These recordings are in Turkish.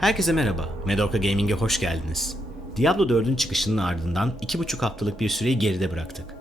Herkese merhaba, Medorka Gaming'e hoş geldiniz. Diablo 4'ün çıkışının ardından 2,5 haftalık bir süreyi geride bıraktık.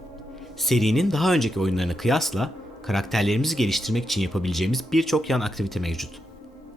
Serinin daha önceki oyunlarına kıyasla karakterlerimizi geliştirmek için yapabileceğimiz birçok yan aktivite mevcut.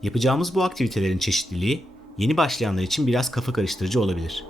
Yapacağımız bu aktivitelerin çeşitliliği yeni başlayanlar için biraz kafa karıştırıcı olabilir.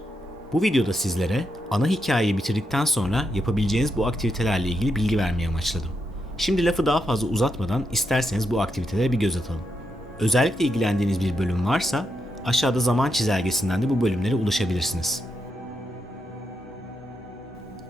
Bu videoda sizlere ana hikayeyi bitirdikten sonra yapabileceğiniz bu aktivitelerle ilgili bilgi vermeyi amaçladım. Şimdi lafı daha fazla uzatmadan isterseniz bu aktivitelere bir göz atalım. Özellikle ilgilendiğiniz bir bölüm varsa aşağıda zaman çizelgesinden de bu bölümlere ulaşabilirsiniz.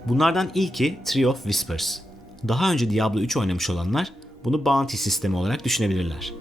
Bunlardan ilki Tree of Whispers. Daha önce Diablo 3 oynamış olanlar bunu bounty sistemi olarak düşünebilirler.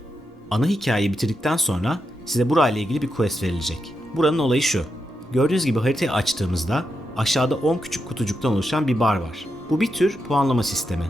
Ana hikayeyi bitirdikten sonra size burayla ilgili bir quest verilecek. Buranın olayı şu. Gördüğünüz gibi haritayı açtığımızda aşağıda 10 küçük kutucuktan oluşan bir bar var. Bu bir tür puanlama sistemi.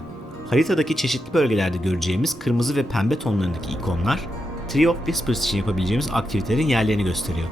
Haritadaki çeşitli bölgelerde göreceğimiz kırmızı ve pembe tonlarındaki ikonlar Tree of Whispers için yapabileceğimiz aktivitelerin yerlerini gösteriyor.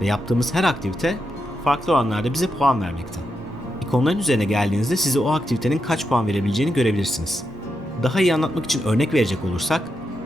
Ve yaptığımız her aktivite farklı oranlarda bize puan vermekte. İkonların üzerine geldiğinizde size o aktivitenin kaç puan verebileceğini görebilirsiniz. Daha iyi anlatmak için örnek verecek olursak,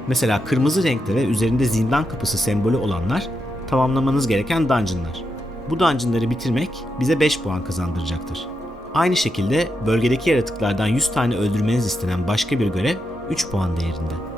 mesela kırmızı renkte ve üzerinde zindan kapısı sembolü olanlar tamamlamanız gereken dungeonlar. Bu dungeonları bitirmek bize 5 puan kazandıracaktır. Aynı şekilde bölgedeki yaratıklardan 100 tane öldürmeniz istenen başka bir görev 3 puan değerinde.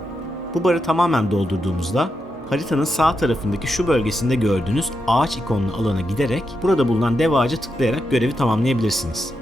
Bu barı tamamen doldurduğumuzda haritanın sağ tarafındaki şu bölgesinde gördüğünüz ağaç ikonlu alana giderek burada bulunan dev ağaca tıklayarak görevi tamamlayabilirsiniz.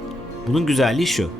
Bunun güzelliği şu.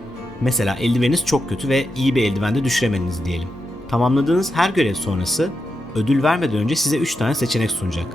Mesela eldiveniniz çok kötü ve iyi bir eldivende düşüremediniz diyelim. Tamamladığınız her görev sonrası ödül vermeden önce size 3 tane seçenek sunacak.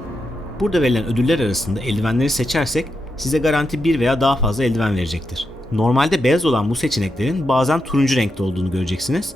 Burada verilen ödüller arasında eldivenleri seçersek size garanti bir veya daha fazla eldiven verecektir. Normalde beyaz olan bu seçeneklerin bazen turuncu renkte olduğunu göreceksiniz.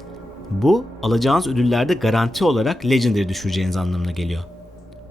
Bu alacağınız ödüllerde garanti olarak Legendary düşüreceğiniz anlamına geliyor.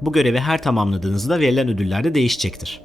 Bu görevi her tamamladığınızda verilen ödüller de değişecektir.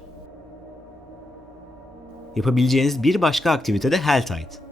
Yapabileceğiniz bir başka aktivite de Helltide.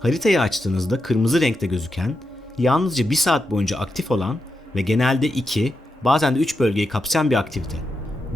Haritayı açtığınızda kırmızı renkte gözüken, yalnızca bir saat boyunca aktif olan ve genelde 2, bazen de 3 bölgeyi kapsayan bir aktivite.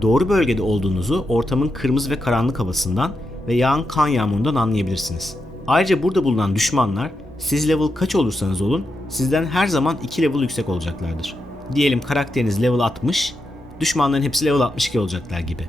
Doğru bölgede olduğunuzu ortamın kırmızı ve karanlık havasından ve yağan kan yağmurundan anlayabilirsiniz. Ayrıca burada bulunan düşmanlar siz level kaç olursanız olun sizden her zaman 2 level yüksek olacaklardır. Diyelim karakteriniz level 60, düşmanların hepsi level 62 olacaklar gibi.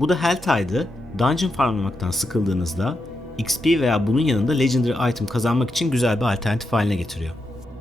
Bu da Helltide'ı dungeon farmlamaktan sıkıldığınızda XP veya bunun yanında Legendary item kazanmak için güzel bir alternatif haline getiriyor.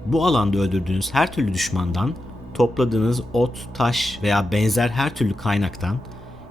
Bu alanda öldürdüğünüz her türlü düşmandan topladığınız ot, taş veya benzer her türlü kaynaktan,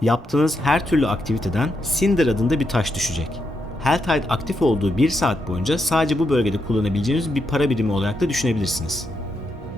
yaptığınız her türlü aktiviteden Cinder adında bir taş düşecek. Helltide aktif olduğu 1 saat boyunca sadece bu bölgede kullanabileceğiniz bir para birimi olarak da düşünebilirsiniz.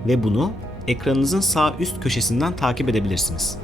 Ve bunu ekranınızın sağ üst köşesinden takip edebilirsiniz.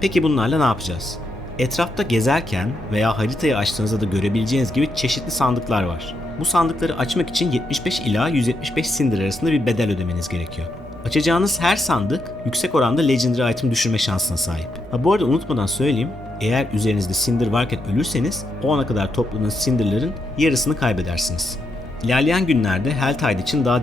Peki bunlarla ne yapacağız? Etrafta gezerken veya haritayı açtığınızda da görebileceğiniz gibi çeşitli sandıklar var. Bu sandıkları açmak için 75 ila 175 Cinder arasında bir bedel ödemeniz gerekiyor. Açacağınız her sandık yüksek oranda Legendary item düşürme şansına sahip. Ha bu arada unutmadan söyleyeyim, eğer üzerinizde Cinder varken ölürseniz o ana kadar topladığınız Cinder'ların yarısını kaybedersiniz. İlerleyen günlerde Helltide için daha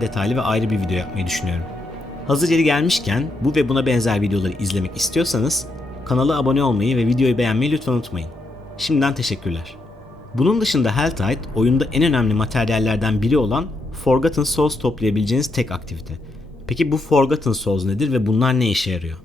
detaylı ve ayrı bir video yapmayı düşünüyorum. Hazır yeri gelmişken bu ve buna benzer videoları izlemek istiyorsanız kanala abone olmayı ve videoyu beğenmeyi lütfen unutmayın. Şimdiden teşekkürler. Bunun dışında Helltide oyunda en önemli materyallerden biri olan Forgotten Souls toplayabileceğiniz tek aktivite. Peki bu Forgotten Souls nedir ve bunlar ne işe yarıyor?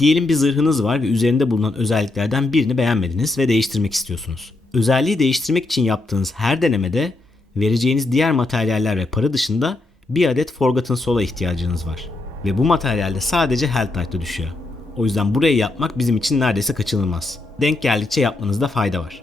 Diyelim bir zırhınız var ve üzerinde bulunan özelliklerden birini beğenmediniz ve değiştirmek istiyorsunuz. Özelliği değiştirmek için yaptığınız her denemede vereceğiniz diğer materyaller ve para dışında bir adet Forgotten Soul'a ihtiyacınız var. Ve bu materyal sadece Helltide'da düşüyor. O yüzden burayı yapmak bizim için neredeyse kaçınılmaz. Denk geldikçe yapmanızda fayda var.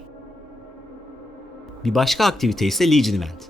Bir başka aktivite ise Legion Event.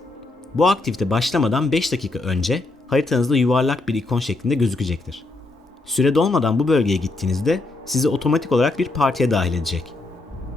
Bu aktivite başlamadan 5 dakika önce haritanızda yuvarlak bir ikon şeklinde gözükecektir. Süre dolmadan bu bölgeye gittiğinizde sizi otomatik olarak bir partiye dahil edecek.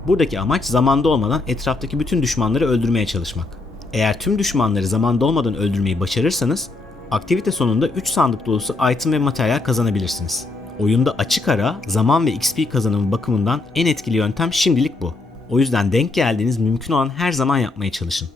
Buradaki amaç zamanda olmadan etraftaki bütün düşmanları öldürmeye çalışmak. Eğer tüm düşmanları zamanda olmadan öldürmeyi başarırsanız aktivite sonunda 3 sandık dolusu item ve materyal kazanabilirsiniz. Oyunda açık ara zaman ve XP kazanımı bakımından en etkili yöntem şimdilik bu. O yüzden denk geldiğiniz mümkün olan her zaman yapmaya çalışın.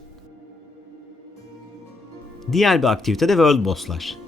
Diğer bir aktivite de World Boss'lar.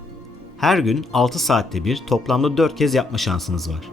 Her gün 6 saatte bir toplamda 4 kez yapma şansınız var.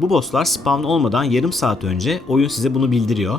Bu bosslar spawn olmadan yarım saat önce oyun size bunu bildiriyor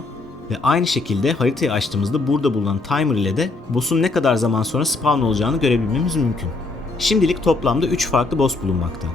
ve aynı şekilde haritayı açtığımızda burada bulunan timer ile de boss'un ne kadar zaman sonra spawn olacağını görebilmemiz mümkün. Şimdilik toplamda 3 farklı boss bulunmakta.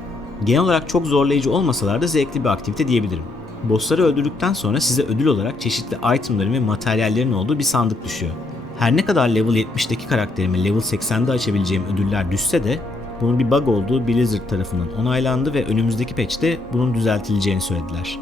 Genel olarak çok zorlayıcı olmasalar da zevkli bir aktivite diyebilirim. Bossları öldürdükten sonra size ödül olarak çeşitli itemların ve materyallerin olduğu bir sandık düşüyor. Her ne kadar level 70'teki karakterimi level 80'de açabileceğim ödüller düşse de bunun bir bug olduğu Blizzard tarafından onaylandı ve önümüzdeki patch'te bunun düzeltileceğini söylediler.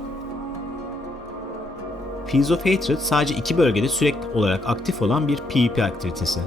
Fields of Hatred sadece iki bölgede sürekli olarak aktif olan bir PvP aktivitesi.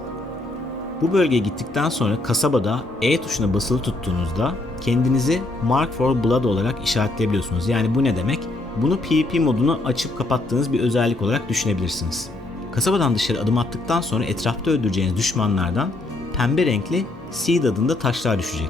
Bu bölgeye gittikten sonra kasabada E tuşuna basılı tuttuğunuzda kendinizi Mark for Blood olarak işaretleyebiliyorsunuz. Yani bu ne demek? Bunu PvP modunu açıp kapattığınız bir özellik olarak düşünebilirsiniz. Kasabadan dışarı adım attıktan sonra etrafta öldüreceğiniz düşmanlardan pembe renkli Seed adında taşlar düşecek.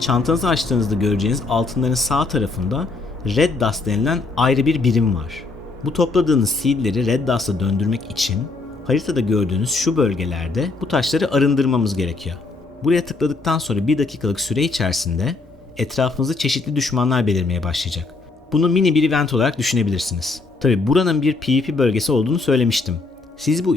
Çantanızı açtığınızda göreceğiniz altınların sağ tarafında Red Dust denilen ayrı bir birim var. Bu topladığınız seedleri Red Dust'a döndürmek için haritada gördüğünüz şu bölgelerde bu taşları arındırmamız gerekiyor. Buraya tıkladıktan sonra bir dakikalık süre içerisinde etrafınızda çeşitli düşmanlar belirmeye başlayacak. Bunu mini bir event olarak düşünebilirsiniz. Tabi buranın bir PvP bölgesi olduğunu söylemiştim. Siz bu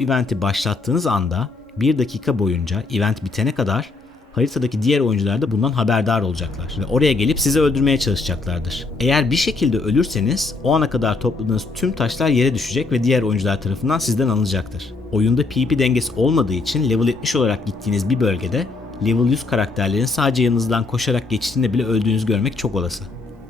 eventi başlattığınız anda bir dakika boyunca event bitene kadar haritadaki diğer oyuncular da bundan haberdar olacaklar ve oraya gelip sizi öldürmeye çalışacaklardır. Eğer bir şekilde ölürseniz o ana kadar topladığınız tüm taşlar yere düşecek ve diğer oyuncular tarafından sizden alınacaktır. Oyunda PvP dengesi olmadığı için level 70 olarak gittiğiniz bir bölgede level 100 karakterlerin sadece yanınızdan koşarak geçtiğinde bile öldüğünüzü görmek çok olası.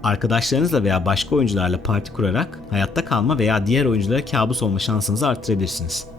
Arkadaşlarınızla veya başka oyuncularla parti kurarak hayatta kalma veya diğer oyunculara kabus olma şansınızı arttırabilirsiniz.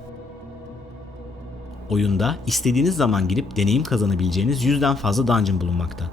Oyunda istediğiniz zaman girip deneyim kazanabileceğiniz yüzden fazla dungeon bulunmakta.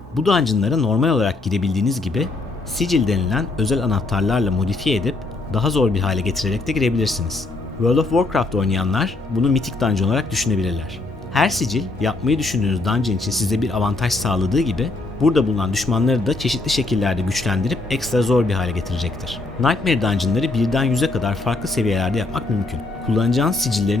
Bu dungeonlara normal olarak girebildiğiniz gibi sicil denilen özel anahtarlarla modifiye edip daha zor bir hale getirerek de girebilirsiniz. World of Warcraft oynayanlar bunu mitik dungeon olarak düşünebilirler. Her sicil yapmayı düşündüğünüz dungeon için size bir avantaj sağladığı gibi burada bulunan düşmanları da çeşitli şekillerde güçlendirip ekstra zor bir hale getirecektir. Nightmare dungeonları birden 100'e kadar farklı seviyelerde yapmak mümkün. Kullanacağınız sicillerin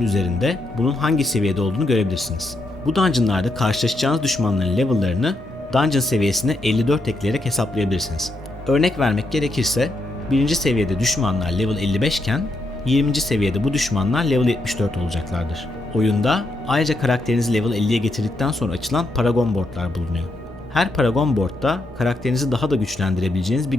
üzerinde bunun hangi seviyede olduğunu görebilirsiniz. Bu dungeonlarda karşılaşacağınız düşmanların level'larını dungeon seviyesine 54 ekleyerek hesaplayabilirsiniz. Örnek vermek gerekirse birinci seviyede düşmanlar level 55 iken 20. seviyede bu düşmanlar level 74 olacaklardır. Oyunda ayrıca karakterinizi level 50'ye getirdikten sonra açılan Paragon boardlar bulunuyor. Her Paragon boardda karakterinizi daha da güçlendirebileceğiniz bir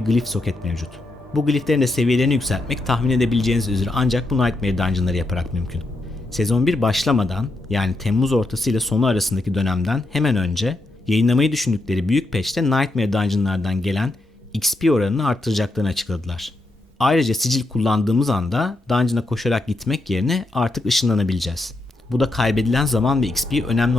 glif soket mevcut. Bu gliflerin de seviyelerini yükseltmek tahmin edebileceğiniz üzere ancak bu Nightmare Dungeon'ları yaparak mümkün. Sezon 1 başlamadan yani Temmuz ortası ile sonu arasındaki dönemden hemen önce yayınlamayı düşündükleri büyük patch'te Nightmare Dungeon'lardan gelen XP oranını arttıracaklarını açıkladılar. Ayrıca sicil kullandığımız anda dungeon'a koşarak gitmek yerine artık ışınlanabileceğiz. Bu da kaybedilen zaman ve XP'yi önemli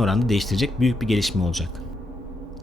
oranda değiştirecek büyük bir gelişme olacak.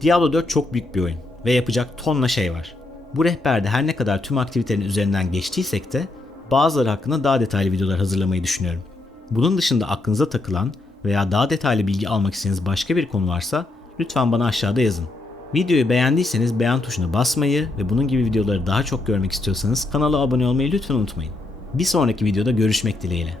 Diablo 4 çok büyük bir oyun ve yapacak tonla şey var. Bu rehberde her ne kadar tüm aktivitelerin üzerinden geçtiysek de bazıları hakkında daha detaylı videolar hazırlamayı düşünüyorum. Bunun dışında aklınıza takılan veya daha detaylı bilgi almak istediğiniz başka bir konu varsa lütfen bana aşağıda yazın. Videoyu beğendiyseniz beğen tuşuna basmayı ve bunun gibi videoları daha çok görmek istiyorsanız kanala abone olmayı lütfen unutmayın. Bir sonraki videoda görüşmek dileğiyle.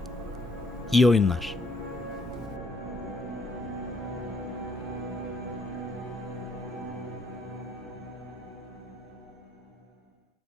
İyi oyunlar.